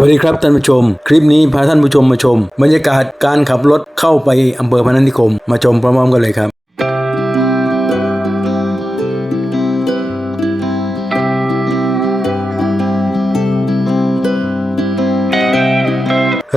วัสดีครับท่านผู้ชม คลิปนี้พาท่านผู้ชมมาชม บรรยากาศการขับรถเข้าไปอำเภอพนัสนิคม มาชมพร้อมๆกันเลยครับ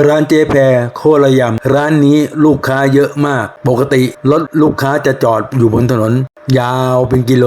ร้านเจแพรโคระยำ ร้านนี้ลูกค้าเยอะมาก ปกติรถลูกค้าจะจอดอยู่บนถนน ยาวเป็นกิโล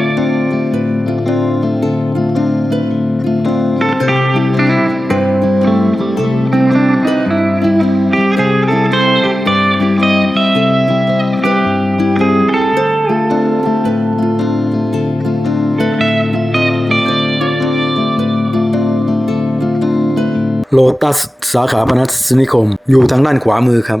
โลตัสสาขาพนัสนิคม อยู่ทางด้านขวามือครับ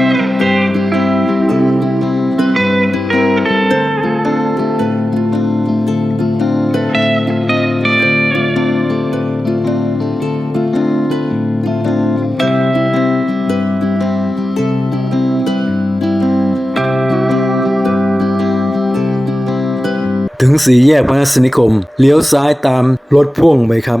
ถึงสี่แยกพนัสนิคม เลี้ยวซ้ายตามรถพ่วงไปครับ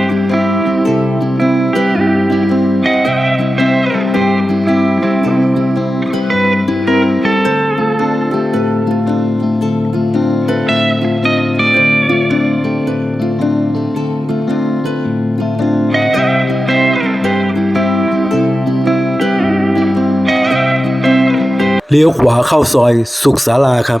เลี้ยวขวาเข้าซอยสุขศาลาครับ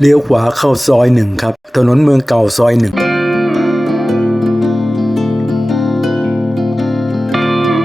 เลี้ยวขวาเข้าซอยหนึ่งครับ ถนนเมืองเก่าซอยหนึ่ง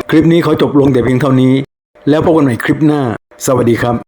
คลิปนี้ขอจบลงแต่เพียงเท่านี้ แล้วพบกันใหม่คลิปหน้า สวัสดีครับ